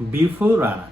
বিফো রানা,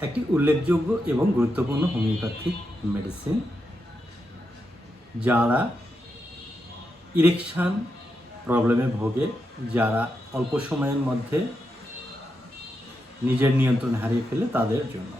একটি উল্লেখযোগ্য এবং গুরুত্বপূর্ণ হোমিওপ্যাথিক মেডিসিন, যারা ইরেকশান প্রবলেমে ভোগে, যারা অল্প সময়ের মধ্যে নিজের নিয়ন্ত্রণ হারিয়ে ফেলে তাদের জন্য।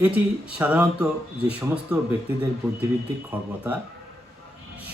এটি সাধারণত যে সমস্ত ব্যক্তিদের বুদ্ধিবৃত্তিক খর্বতা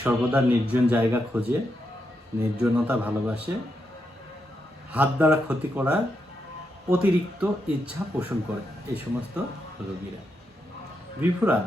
সর্বদা নির্জন জায়গা খোঁজে, নির্জনতা ভালোবাসে দ্বারা ক্ষতি করার অতিরিক্ত ইচ্ছা পোষণ করে এই সমস্ত রোগীরা। বিফুরা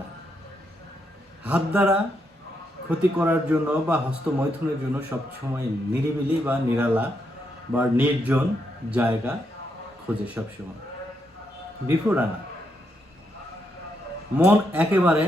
হাত দ্বারা ক্ষতি করার জন্য বা হস্তমৈথুনের জন্য সবসময় নিরিবিলি বা নিরালা বা নির্জন জায়গা খোঁজে সবসময়। বিফুরানা মন একেবারে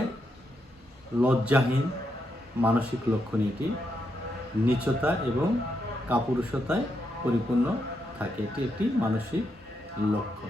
লজ্জাহীন মানসিক লক্ষণ এটি। নিচতা এবং কাপুরুষতায় পরিপূর্ণ থাকে। এটি একটি মানসিক লক্ষ্য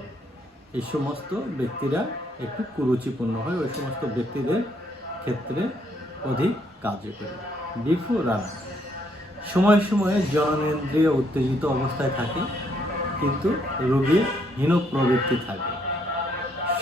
এই সমস্ত ব্যক্তিরা একটু কুরুচিপূর্ণ হয়। ওই সমস্ত ব্যক্তিদের ক্ষেত্রে অধিক কার্যকরী। বিফু রানা। সময় সময়ে জননেন্দ্রিয় উত্তেজিত অবস্থায় থাকে, কিন্তু রোগীর হীন প্রবৃত্তি থাকে।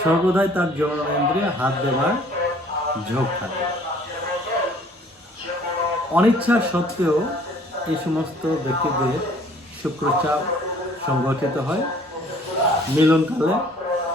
সর্বদাই তার জননেন্দ্রিয়ে হাত দেওয়ার ঝোঁক থাকে। অনিচ্ছা সত্ত্বেও এই সমস্ত ব্যক্তিদের শুক্রচাপ সংগঠিত হয়। মিলনকালে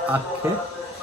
আক্ষেপ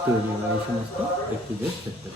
তৈরি হয় এই সমস্ত ব্যক্তিদের ক্ষেত্রে।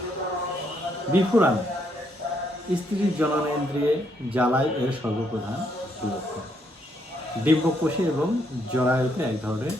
বিফুরান স্ত্রীর জননেন্দ্রিয়ে জ্বালাই এর সর্বপ্রধান লক্ষণ। ডিম্বকোষে এবং জরায়ুতে এক ধরনের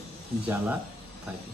জ্বালা থাকে।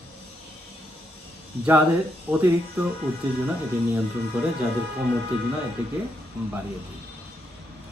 যাদের অতিরিক্ত উত্তেজনা এটি নিয়ন্ত্রণ করে, যাদের কম উত্তেজনা এটিকে বাড়িয়ে দেয়।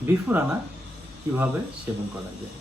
বিফুরানা কীভাবে সেবন করা যায়?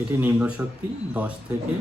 এটি নিম্ন শক্তি দশ থেকে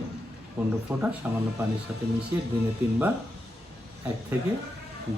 পনেরো ফোঁটা, সামান্য পানির সাথে মিশিয়ে দিনে তিনবার, এক থেকে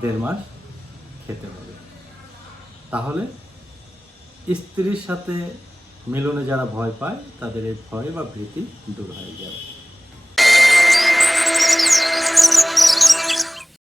দেড় মাস খেতে হবে। তাহলে স্ত্রীর সাথে মিলনে যারা ভয় পায়, তাদের এই ভয় বা ভীতি দূর হয়ে যাবে।